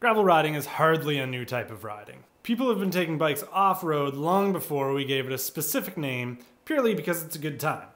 Gravel riding is hardly a new type of riding. People have been taking bikes off-road long before we gave it a specific name purely because it's a good time.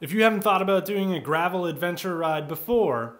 If you haven't thought about doing a gravel adventure ride before,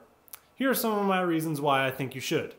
here are some of my reasons why I think you should.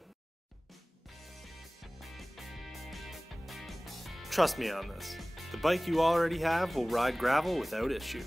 Trust me on this. The bike you already have will ride gravel without issue.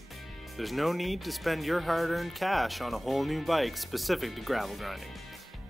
There's no need to spend your hard-earned cash on a whole new bike specific to gravel grinding.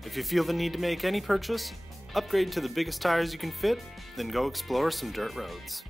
If you feel the need to make any purchase, upgrade to the biggest tires you can fit, then go explore some dirt roads.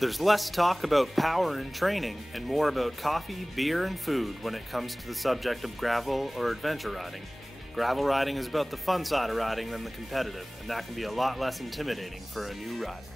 There's less talk about power and training and more about coffee, beer, and food when it comes to the subject of gravel or adventure riding. Gravel riding is about the fun side of riding than the competitive, and that can be a lot less intimidating for a new rider.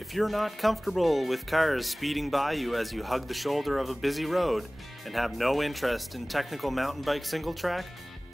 If you're not comfortable with cars speeding by you as you hug the shoulder of a busy road and have no interest in technical mountain bike single track,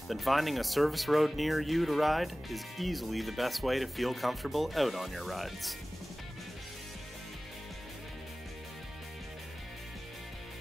then finding a service road near you to ride is easily the best way to feel comfortable out on your rides.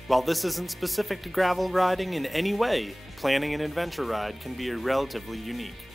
While this isn't specific to gravel riding in any way, planning an adventure ride can be a relatively unique.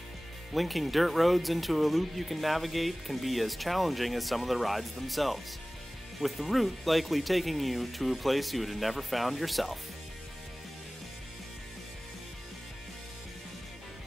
Linking dirt roads into a loop you can navigate can be as challenging as some of the rides themselves, with the route likely taking you to a place you would have never found yourself.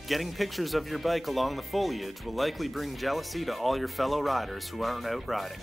Getting pictures of your bike along the foliage will likely bring jealousy to all your fellow riders who aren't out riding.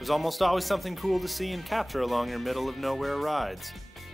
There's almost always something cool to see and capture along your middle of nowhere rides,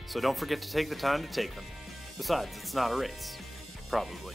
so don't forget to take the time to take them. Besides, it's not a race. Probably.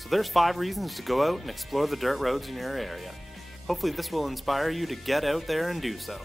So there's five reasons to go out and explore the dirt roads in your area. Hopefully this will inspire you to get out there and do so.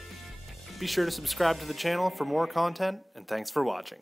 Be sure to subscribe to the channel for more content, and thanks for watching.